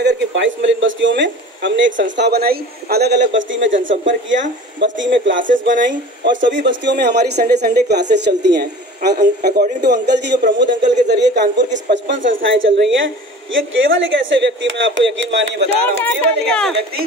नगर की 22 मलिन बस्तियों में हमने एक संस्था बनाई अलग अलग बस्ती में जनसंपर्क किया बस्ती में क्लासेस बनाई और सभी बस्तियों में हमारी संडे संडे क्लासेस चलती हैं। अकॉर्डिंग टू अंकल जी जो प्रमोद अंकल के ज़रिए कानपुर की पचपन संस्थाएँ चल रही हैं ये केवल एक ऐसे व्यक्ति मैं आपको यकीन मानिए बता रहा हूँ केवल एक ऐसे व्यक्ति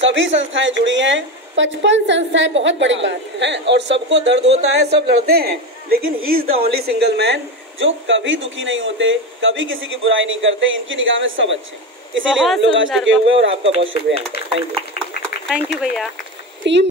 सभी संस्थाएँ जुड़ी हैं। पचपन संस्थाएँ बहुत बड़ी बात है। और सबको दर्द होता है सब लड़ते हैं लेकिन he is the only single man जो कभी दुखी नहीं होते कभी किसी की बुराई नहीं करते इनकी निगाह में सब अच्छे इसीलिए हम लोग आज टिके हुए और आपका बहुत शुक्रिया। थैंक यू थैंक यू भैया। टीम